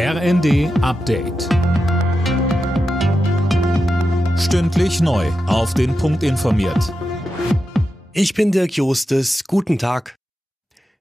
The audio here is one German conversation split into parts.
RND Update. Stündlich neu. Auf den Punkt informiert. Ich bin Dirk Jostes. Guten Tag.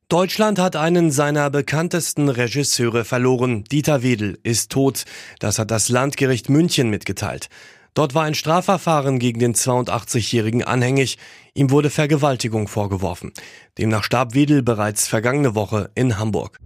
Deutschland hat einen seiner bekanntesten Regisseure verloren. Dieter Wedel ist tot. Das hat das Landgericht München mitgeteilt. Dort war ein Strafverfahren gegen den 82-Jährigen anhängig. Ihm wurde Vergewaltigung vorgeworfen. Demnach starb Wedel bereits vergangene Woche in Hamburg.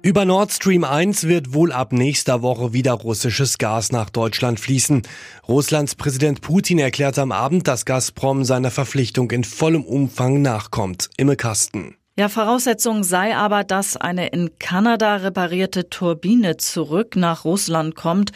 Über Nord Stream 1 wird wohl ab nächster Woche wieder russisches Gas nach Deutschland fließen. Russlands Präsident Putin erklärte am Abend, dass Gazprom seiner Verpflichtung in vollem Umfang nachkommt. Imme Kasten. Ja, Voraussetzung sei aber, dass eine in Kanada reparierte Turbine zurück nach Russland kommt.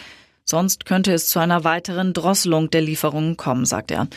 Sonst könnte es zu einer weiteren Drosselung der Lieferungen kommen, sagt er.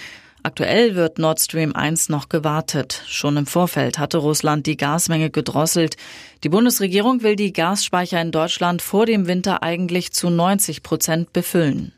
Aktuell wird Nord Stream 1 noch gewartet. Schon im Vorfeld hatte Russland die Gasmenge gedrosselt. Die Bundesregierung will die Gasspeicher in Deutschland vor dem Winter eigentlich zu 90 Prozent befüllen.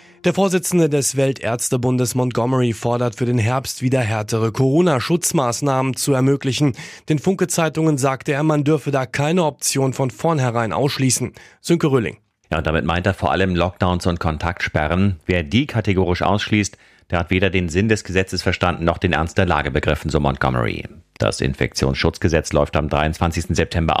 Der Vorsitzende des Weltärztebundes Montgomery fordert für den Herbst wieder härtere Corona-Schutzmaßnahmen zu ermöglichen. Den Funke-Zeitungen sagte er, man dürfe da keine Option von vornherein ausschließen. Sönke Röhling. Ja, und damit meint er vor allem Lockdowns und Kontaktsperren. Wer die kategorisch ausschließt, der hat weder den Sinn des Gesetzes verstanden noch den Ernst der Lage begriffen, so Montgomery. Das Infektionsschutzgesetz läuft am 23. September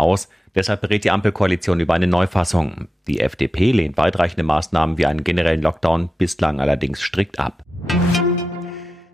aus. Deshalb berät die Ampelkoalition über eine Neufassung. Die FDP lehnt weitreichende Maßnahmen wie einen generellen Lockdown bislang allerdings strikt ab.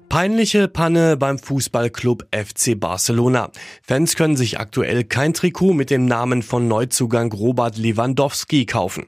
Peinliche Panne beim Fußballclub FC Barcelona. Fans können sich aktuell kein Trikot mit dem Namen von Neuzugang Robert Lewandowski kaufen.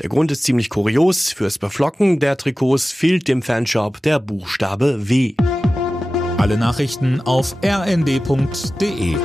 Der Grund ist ziemlich kurios. Fürs Beflocken der Trikots fehlt dem Fanshop der Buchstabe W. Alle Nachrichten auf rnd.de